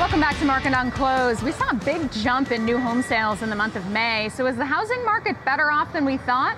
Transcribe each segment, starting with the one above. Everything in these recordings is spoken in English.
Welcome back to Market on Close. We saw a big jump in new home sales in the month of May. So is the housing market better off than we thought?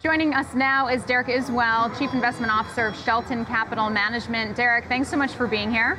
Joining us now is Derek Izuel, Chief Investment Officer of Shelton Capital Management. Derek, thanks so much for being here.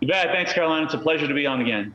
You bet. Thanks, Caroline. It's a pleasure to be on again.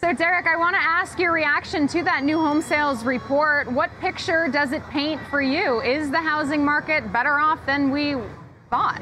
So, Derek, I want to ask your reaction to that new home sales report. What picture does it paint for you? Is the housing market better off than we thought?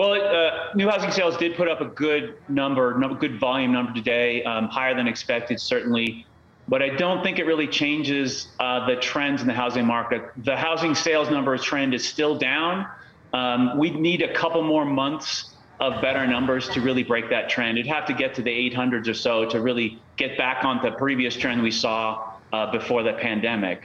Well, uh, new housing sales did put up a good number, no, good volume number today, um, higher than expected, certainly. But I don't think it really changes uh, the trends in the housing market. The housing sales number trend is still down. Um, we need a couple more months of better numbers to really break that trend. It'd have to get to the 800s or so to really get back on the previous trend we saw uh, before the pandemic.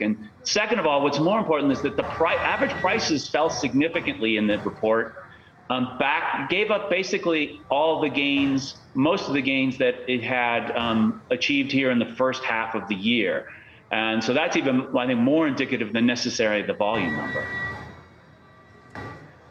And second of all, what's more important is that the pri- average prices fell significantly in the report. Um, back gave up basically all the gains, most of the gains that it had um, achieved here in the first half of the year. And so that's even, I think, more indicative than necessarily the volume number.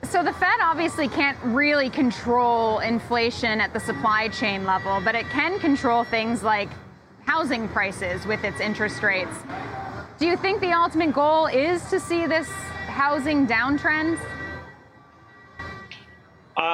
So the Fed obviously can't really control inflation at the supply chain level, but it can control things like housing prices with its interest rates. Do you think the ultimate goal is to see this housing downtrend?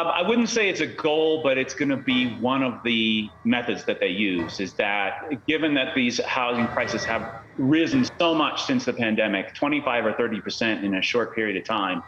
Um, I wouldn't say it's a goal, but it's going to be one of the methods that they use. Is that given that these housing prices have risen so much since the pandemic, 25 or 30 percent in a short period of time,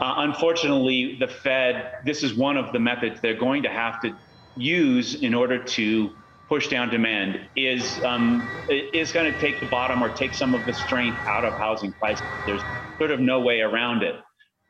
uh, unfortunately, the Fed, this is one of the methods they're going to have to use in order to push down demand is um, is going to take the bottom or take some of the strength out of housing prices. There's sort of no way around it.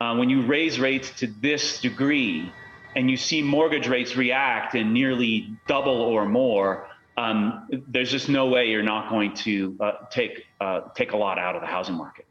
Uh, when you raise rates to this degree and you see mortgage rates react and nearly double or more, um, there's just no way you're not going to uh, take uh, take a lot out of the housing market.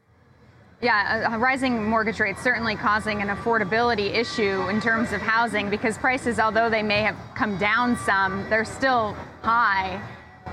Yeah, rising mortgage rates certainly causing an affordability issue in terms of housing because prices, although they may have come down some, they're still high.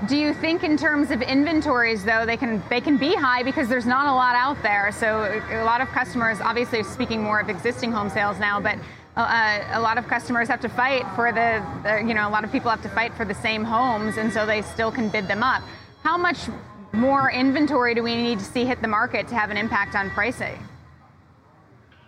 Do you think in terms of inventories though they can they can be high because there's not a lot out there. So a lot of customers obviously speaking more of existing home sales now, but uh, a lot of customers have to fight for the, you know, a lot of people have to fight for the same homes and so they still can bid them up. How much more inventory do we need to see hit the market to have an impact on pricing?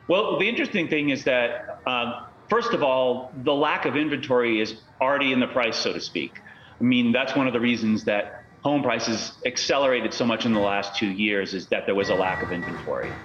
Well, the interesting thing is that, uh, first of all, the lack of inventory is already in the price, so to speak. I mean, that's one of the reasons that home prices accelerated so much in the last two years is that there was a lack of inventory.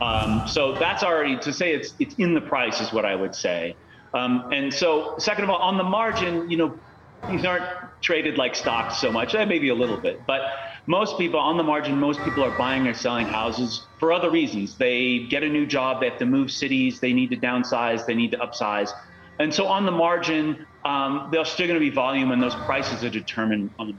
Um, so that's already to say it's it's in the price is what I would say. Um, and so, second of all, on the margin, you know, these aren't traded like stocks so much, maybe a little bit, but most people on the margin, most people are buying or selling houses for other reasons. They get a new job, they have to move cities, they need to downsize, they need to upsize. And so on the margin, um, there's still going to be volume and those prices are determined on the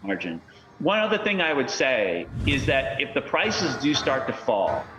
margin. One other thing I would say is that if the prices do start to fall,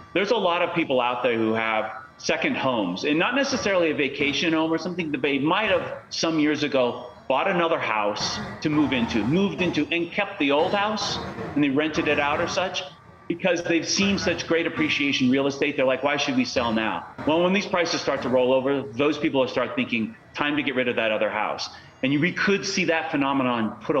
there's a lot of people out there who have second homes and not necessarily a vacation home or something that they might have some years ago bought another house to move into, moved into, and kept the old house, and they rented it out or such because they've seen such great appreciation in real estate. They're like, why should we sell now? Well, when these prices start to roll over, those people will start thinking, time to get rid of that other house. And we could see that phenomenon put a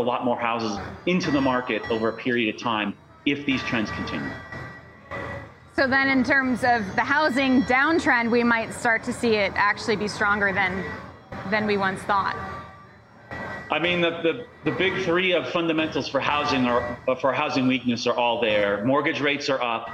lot more houses into the market over a period of time if these trends continue. So then in terms of the housing downtrend, we might start to see it actually be stronger than than we once thought. I mean, the, the, the, big three of fundamentals for housing or for housing weakness are all there. Mortgage rates are up.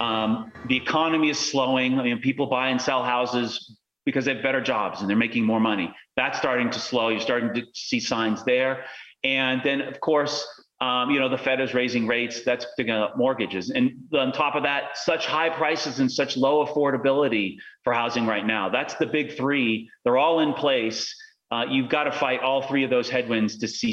Um, the economy is slowing. I mean, people buy and sell houses because they have better jobs and they're making more money. That's starting to slow. You're starting to see signs there. And then, of course, um, you know, the Fed is raising rates. That's picking up mortgages. And on top of that, such high prices and such low affordability for housing right now. That's the big three. They're all in place uh, you've got to fight all three of those headwinds to see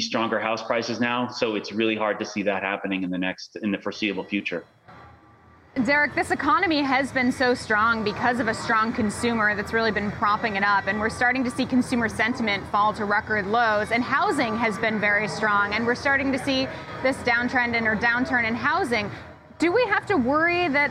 stronger house prices now. So it's really hard to see that happening in the next in the foreseeable future. Derek, this economy has been so strong because of a strong consumer that's really been propping it up. And we're starting to see consumer sentiment fall to record lows. And housing has been very strong. And we're starting to see this downtrend in, or downturn in housing. Do we have to worry that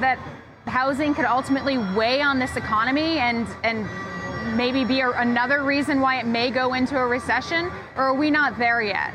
that housing could ultimately weigh on this economy and and maybe be a, another reason why it may go into a recession, or are we not there yet?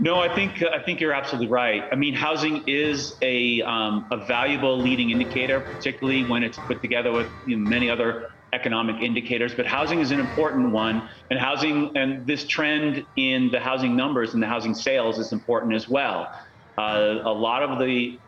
No, I think I think you're absolutely right. I mean, housing is a um, a valuable leading indicator, particularly when it's put together with you know, many other economic indicators. But housing is an important one, and housing and this trend in the housing numbers and the housing sales is important as well. Uh, a lot of the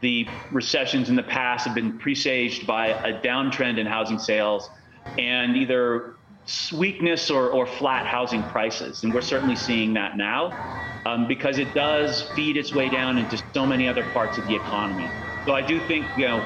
the recessions in the past have been presaged by a downtrend in housing sales and either weakness or, or flat housing prices. And we're certainly seeing that now um, because it does feed its way down into so many other parts of the economy. So I do think, you know,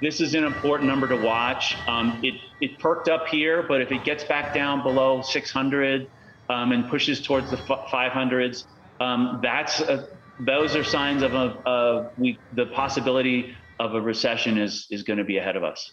this is an important number to watch. Um, it, it perked up here, but if it gets back down below 600 um, and pushes towards the 500s, um, that's a, those are signs of a, a we, the possibility of a recession is, is going to be ahead of us.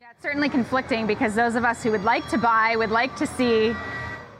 Yeah, it's certainly conflicting because those of us who would like to buy would like to see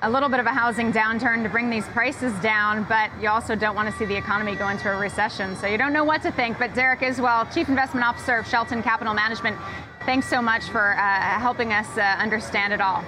a little bit of a housing downturn to bring these prices down, but you also don't want to see the economy go into a recession. So you don't know what to think. But Derek Izuel, Chief Investment Officer of Shelton Capital Management, thanks so much for uh, helping us uh, understand it all.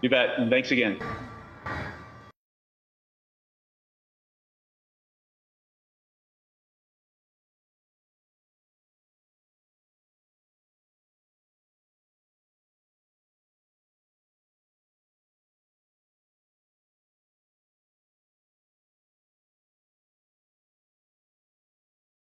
You bet. And thanks again.